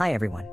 Hi everyone.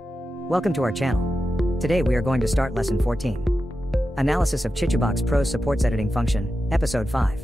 Welcome to our channel. Today we are going to start lesson 14. Analysis of CHITUBOX Pro's supports editing function, episode 5.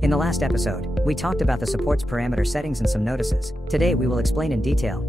In the last episode, we talked about the supports parameter settings and some notices. Today we will explain in detail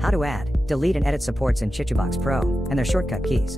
how to add, delete and edit supports in CHITUBOX Pro and their shortcut keys.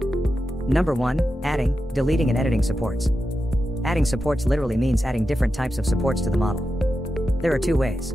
Number 1, adding, deleting and editing supports. Adding supports literally means adding different types of supports to the model. There are two ways.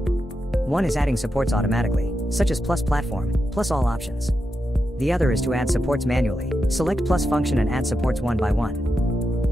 One is adding supports automatically, such as plus platform, plus all options. The other is to add supports manually, select plus function and add supports one by one.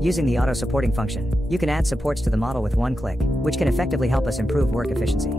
Using the auto supporting function, you can add supports to the model with one click, which can effectively help us improve work efficiency.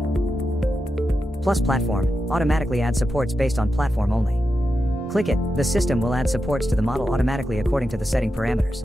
Plus platform automatically adds supports based on platform only. Click it, the system will add supports to the model automatically according to the setting parameters.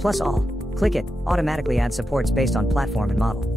Plus all Click it, automatically add supports based on platform and model.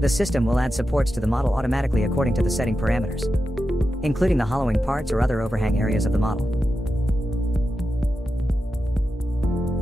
The system will add supports to the model automatically according to the setting parameters, including the hollowing parts or other overhang areas of the model.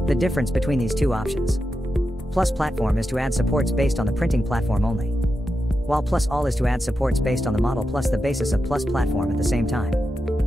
The difference between these two options. Plus platform is to add supports based on the printing platform only. While plus all is to add supports based on the model plus the basis of plus platform at the same time.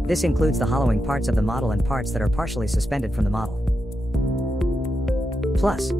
This includes the hollowing parts of the model and parts that are partially suspended from the model. Plus,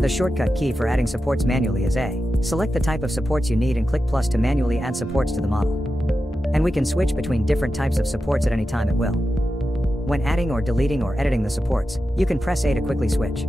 the shortcut key for adding supports manually is A. Select the type of supports you need and click plus to manually add supports to the model. And we can switch between different types of supports at any time at will. When adding or deleting or editing the supports, you can press A to quickly switch.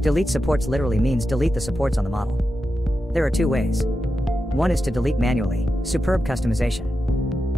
Delete supports literally means delete the supports on the model. There are two ways. One is to delete manually, superb customization.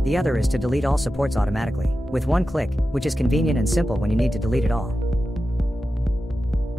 The other is to delete all supports automatically, with one click, which is convenient and simple when you need to delete it all.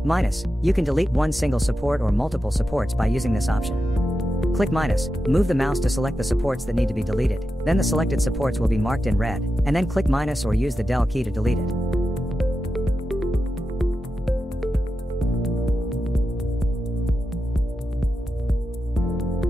Minus, you can delete one single support or multiple supports by using this option. Click minus, move the mouse to select the supports that need to be deleted, then the selected supports will be marked in red, and then click minus or use the del key to delete it.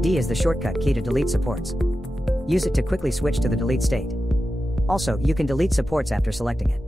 D is the shortcut key to delete supports. Use it to quickly switch to the delete state. Also, you can delete supports after selecting it.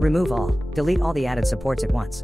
Remove all, delete all the added supports at once.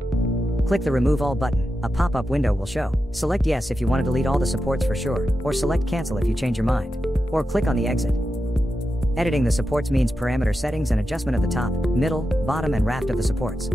Click the Remove All button, a pop-up window will show. Select Yes if you want to delete all the supports for sure, or select Cancel if you change your mind. Or click on the Exit. Editing the supports means parameter settings and adjustment of the top, middle, bottom and raft of the supports.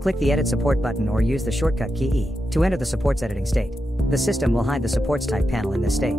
Click the Edit Support button or use the shortcut key E to enter the supports editing state. The system will hide the supports type panel in this state.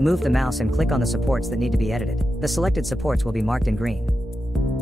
Move the mouse and click on the supports that need to be edited. The selected supports will be marked in green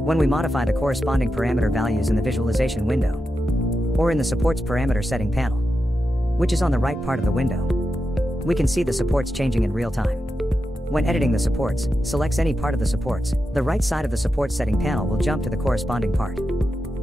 when we modify the corresponding parameter values in the visualization window, or in the supports parameter setting panel, which is on the right part of the window. We can see the supports changing in real time. When editing the supports, selects any part of the supports, the right side of the supports setting panel will jump to the corresponding part.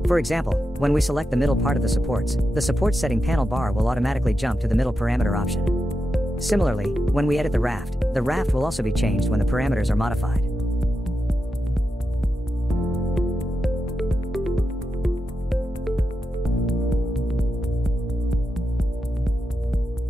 For example, when we select the middle part of the supports, the supports setting panel bar will automatically jump to the middle parameter option. Similarly, when we edit the raft, the raft will also be changed when the parameters are modified.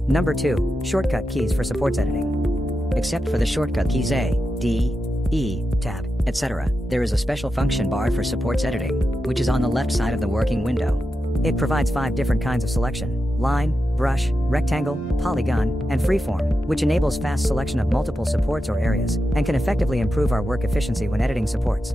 Number 2. Shortcut keys for supports editing. Except for the shortcut keys A, D, E, Tab, etc., there is a special function bar for supports editing, which is on the left side of the working window. It provides five different kinds of selection line, brush, rectangle, polygon, and freeform, which enables fast selection of multiple supports or areas, and can effectively improve our work efficiency when editing supports.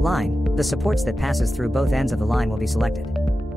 Line, the supports that passes through both ends of the line will be selected.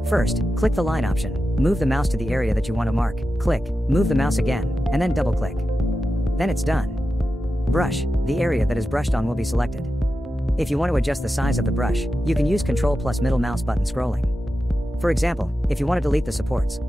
First, click the line option, move the mouse to the area that you want to mark, click, move the mouse again, and then double click. Then it's done. Brush, the area that is brushed on will be selected. If you want to adjust the size of the brush, you can use Ctrl plus middle mouse button scrolling. For example, if you want to delete the supports.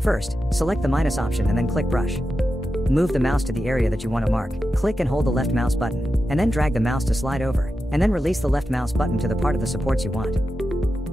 First, select the minus option and then click brush. Move the mouse to the area that you want to mark, click and hold the left mouse button, and then drag the mouse to slide over, and then release the left mouse button to the part of the supports you want.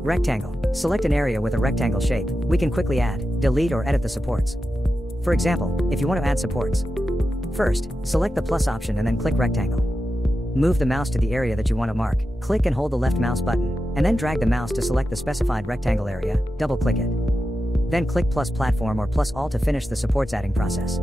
Rectangle. Select an area with a rectangle shape. We can quickly add, delete or edit the supports. For example, if you want to add supports. First, select the plus option and then click rectangle. Move the mouse to the area that you want to mark, click and hold the left mouse button, and then drag the mouse to select the specified rectangle area, double click it. Then click plus platform or plus all to finish the supports adding process.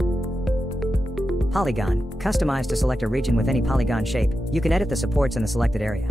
Polygon, customize to select a region with any polygon shape, you can edit the supports in the selected area.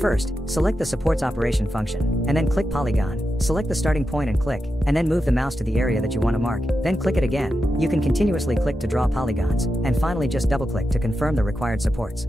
First, select the supports operation function, and then click polygon, select the starting point and click, and then move the mouse to the area that you want to mark, then click it again. You can continuously click to draw polygons, and finally just double click to confirm the required supports.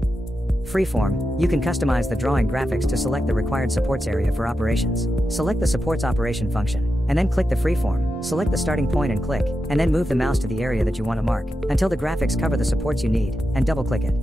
Freeform, you can customize the drawing graphics to select the required supports area for operations. Select the supports operation function, and then click the freeform, select the starting point and click, and then move the mouse to the area that you want to mark, until the graphics cover the supports you need, and double click it.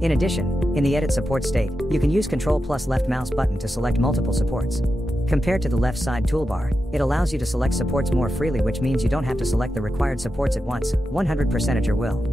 In addition, in the Edit Support state, you can use Ctrl plus left mouse button to select multiple supports. Compared to the left side toolbar, it allows you to select supports more freely which means you don't have to select the required supports at once, 100% at your will.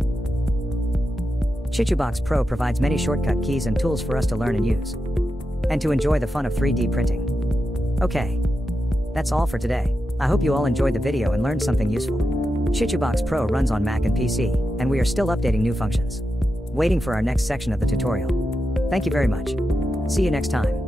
ChituBox Pro provides many shortcut keys and tools for us to learn and use. And to enjoy the fun of 3D printing. Okay. That's all for today. I hope you all enjoyed the video and learned something useful. ChituBox Pro runs on Mac and PC, and we are still updating new functions. Waiting for our next section of the tutorial. Thank you very much. See you next time.